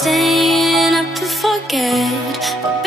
staying up to forget. But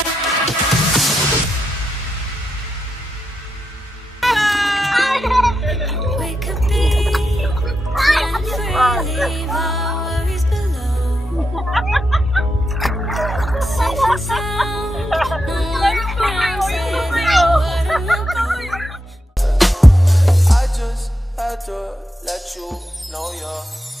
to let you know you're